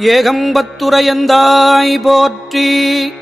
ஏகம்பத்துரையந்தாய் போற்றி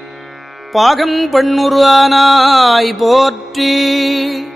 பாகம் பெண்ணுரு ஆனாய் போற்றி.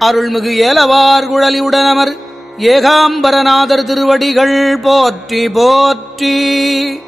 அருள்மிகு ஏலவார் குழலியுடனமர் ஏகாம்பரநாதர் திருவடிகள் போற்றி போற்றி.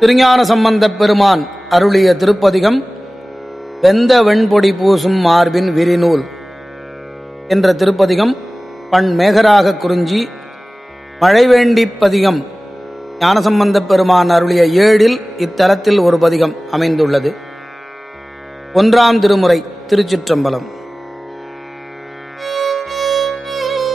திருஞான சம்பந்தப் பெருமான் அருளிய திருப்பதிகம் வெந்த வெண்பொடி பூசும் மார்பின் விரிநூல். என்ற திருப்பதிகம் பண் மேகராக குறிஞ்சி மழைவேண்டிப் பதிகம் ஞானசம்பந்த பெருமான் அருளிய ஏழில் இத்தலத்தில் ஒரு பதிகம் அமைந்துள்ளது. ஒன்றாம் திருமுறை திருச்சிற்றம்பலம்.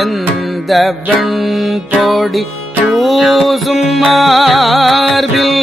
எந்த வெண்பொடி பூசும் மார்பில்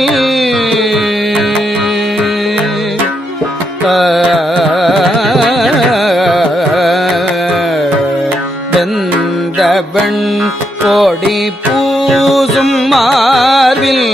கொடி பூசும் மார்பில்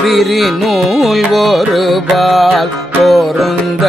விரிநூல் ஒரு பால் பொருந்த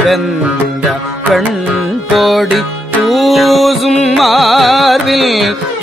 வெந்த பெண்பொடி பூசும் மார்பில்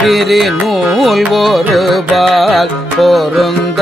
விரிநூல் ஒரு பால் பொருந்த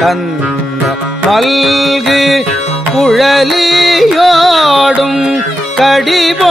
கந்த மல்கு குழலி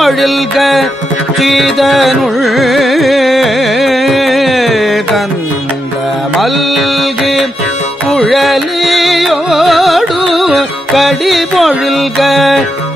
கடிபொழில்க சீதனுள் கந்த மல்கி குழலியோடு கடிபொழில்க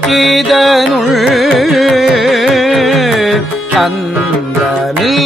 சீதனுள் அந்தமில்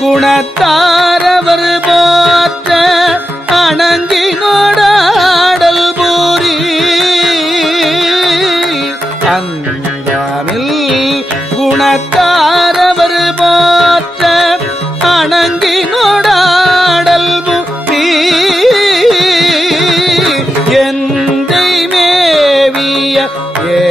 குணத்தாரவர்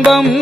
ஏகம்பம்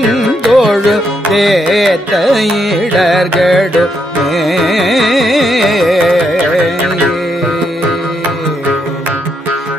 தோழு ஏத்த இடர்கடு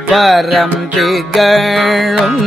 பரம் திகழும்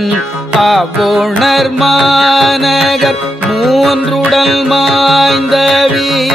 அவுணர் மாநகர் மூன்றுடல் மாய்ந்தவிய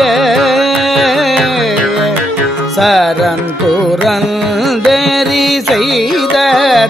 சரண் புறந்தெறி செய்த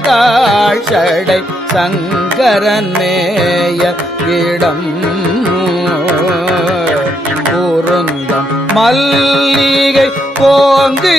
தாழ்சடை சங்கரநேய இடம் பொருந்தம் மல்லிகை கோங்கு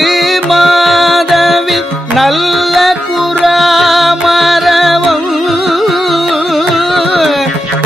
மாதவி நல்ல குராமரவும்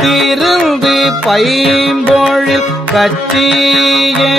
திருந்து பைம்பொழில் கச்சியே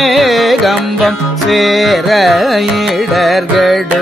கம்பம் சேர இடர்கடு.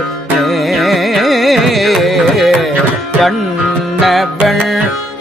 வண்ணவள்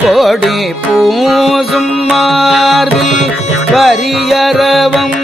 கொடி பூசும் மார்பில் வரியரவம்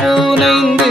புனைந்து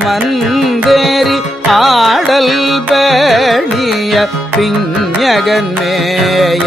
பெண்ணமந்தேரி ஆடல் பேணிய பிஞகன் மேய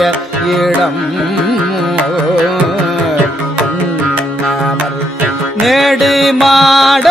இடம் நெடுமாட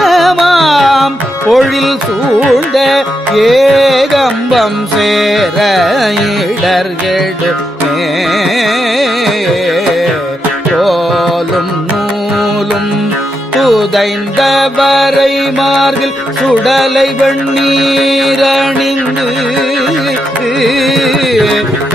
சிதனுள் பொழில் சூழ்ந்த ஏகம்பம் சேர இடர்கெடு தோலும் நூலும் புதைந்தவரை மார்பில் சுடலை வெண்ணீரணிந்து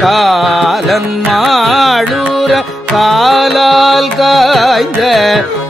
காலன் மாடூர காலால் காய்ந்த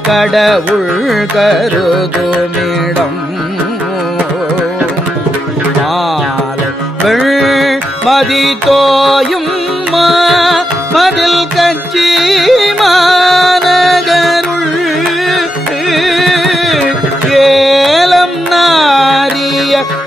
கடவுள் கருதுமிடம். மாலை வெள் மதி மா-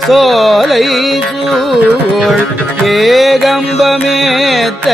சோலை சூழ் ஏகம்பமேத்த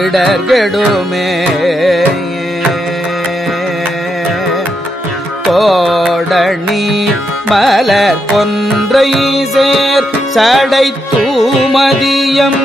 இடர்கெடுமே. கோடணி மலர் கொன்றை சேர் சடை தூமதியம்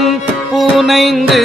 புனைந்து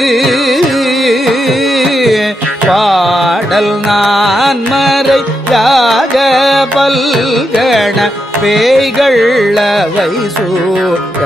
பல்கண பேய்கள் அவை சூட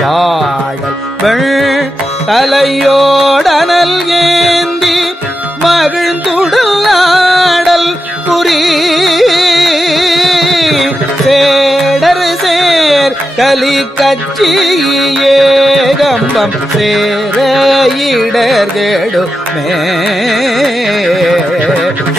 பாடல் வெள் தலையோடனல் ஏந்தி மகிழ்ந்துடல் ஆடல் புரி. சேடர் சேர் கலி கச்சி ஏகம்பம் சேர இடர் இடர்கெடுமே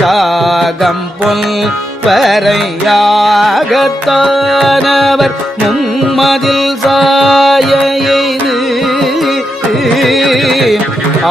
சாகம் பொன் பறையாகத்தானவர் மும்மதில் சாயது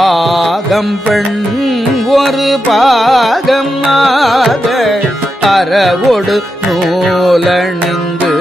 ஆகம் பெண் ஒரு பாகம் ஆக அறவோடு நூலணிந்து.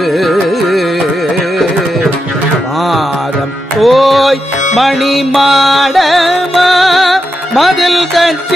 மாதம் போய் மணி மாடமா மதில் கண்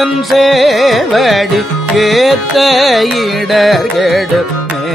ஈசன் சேவடி ஏத்த இடர்கெடுமே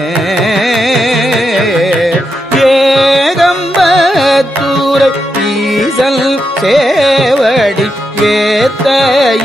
ஏகம்பத்தூரை ஈசல் சேவடி ஏத்த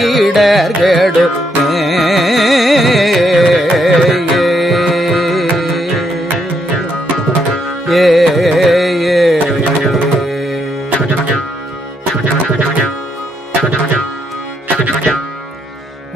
இடர்கெடுமே ஏ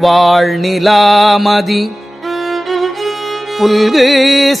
வாழ்நிலாமதி. புல்கு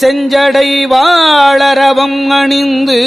செஞ்சடை வாழரவம் அணிந்து.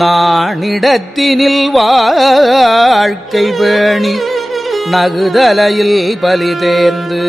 நானிடத்தினில் வாழ்க்கை பேணி நகுதலையில் பலி தேர்ந்து.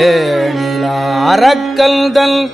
ஏணிலாரக்கல் தல்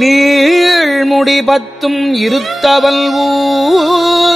நீழ்முடி பத்தும் இருத்தவல் ஊர்.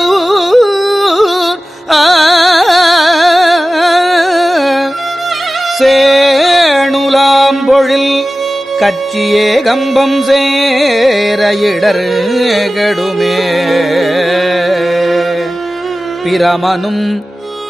சேணுலாம்பொழில் கட்சியே கம்பம் சேர இடர் கெடுமே. பிரமனும்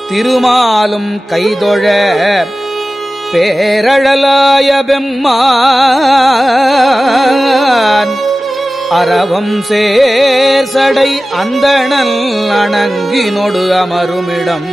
திருமாலும் கைதொழ பேரழலாய பெம்மா அரவம் சேர்சடை அந்தணல் அணங்கினொடு அமருமிடம்.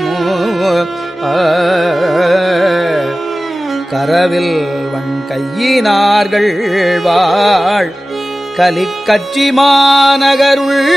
கரவில் வன் கையினார்கள் வாழ் கலிக்கச்சி மாநகருள்.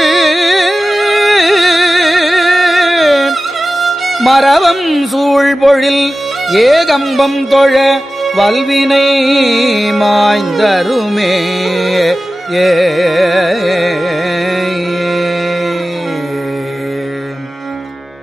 மரவம் சூழ்பொழில் ஏகம்பம் தொழ வல்வினை மாய்ந்தருமே. ஏ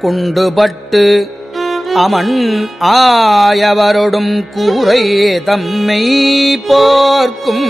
குண்டுபட்டு அமன் ஆயவரொடும் கூரை தம்மை போர்க்கும்.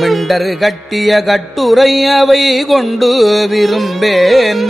மிண்டர் கட்டிய கட்டுரை அவை கொண்டு விரும்பேன்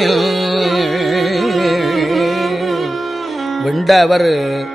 விண்டவர்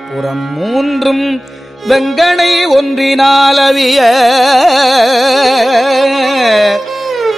புறம் மூன்றும் வெங்கனை ஒன்றினாலவிய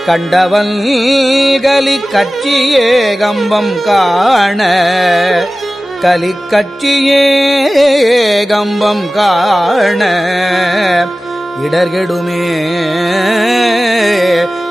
கண்டவன் கலி கட்சியே கம்பம் காண கலி கட்சியே கம்பம் காண இடர்கெடுமே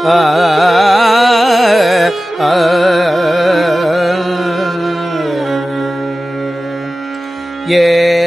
ஆ, ஆ,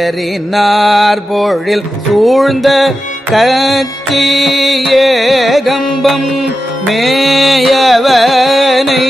ஏறினார் பொழில் சூழ்ந்த கச்சி ஏகம்பம் மேயவனை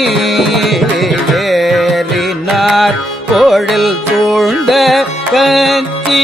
ஏறினார் பொழில் சூழ்ந்த கச்சி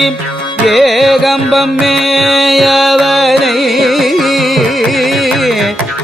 ஏகம்பம் மேயவனை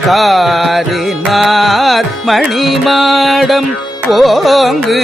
காரினார் மணிமாடம் போங்கு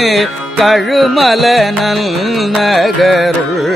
கழுமல நல் நகருள்.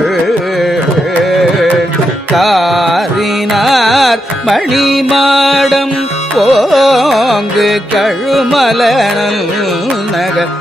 காரினார் மணிமாடம் போங்கு கழுமல நல் நகருள்.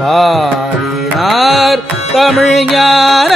பாரினார் தமிழ் ஞான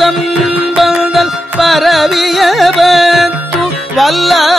சம்பந்தன் பரவியவத்து வல்லார்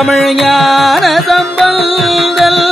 தமிழ் ஞான சம்பந்தல்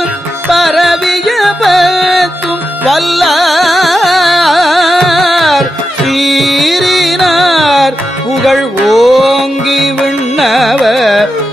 பரவிய பத்தும் வல்லார். சீரினார் புகழ் ஓங்கி விண்ணவ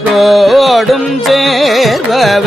ரோடும் சேர்வவ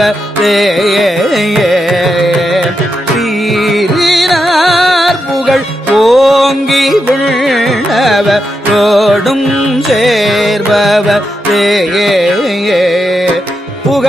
சீரினார் புகழ் ஓங்கி விண்ணவ ரோடும் சேர்பவ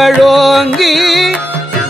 புகழோங்கி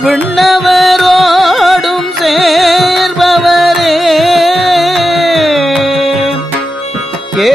விண்ணவரோடும் சேர்பவரே. ஏ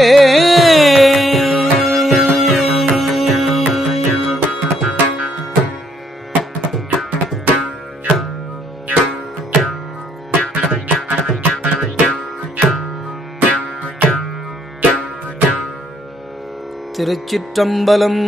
திருச்சிற்றம்பலம்